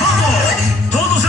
¡Vamos! ¡Todos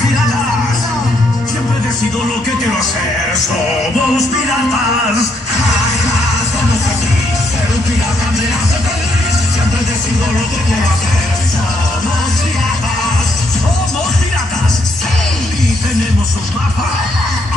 piratas! Siempre decido lo que quiero hacer. ¡Somos piratas! Siempre decido lo que quiero hacer. Somos piratas. Somos piratas. Y tenemos un mapa.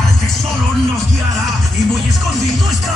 Al tesoro nos guiará y muy escondido está.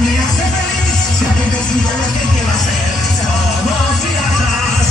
Me hace feliz. Siempre decido lo que quiero hacer. Somos piratas.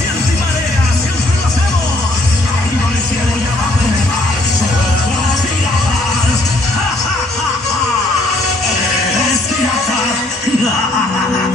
Viento y lo hacemos. El cielo. ¡Ja, ja, ja, ja!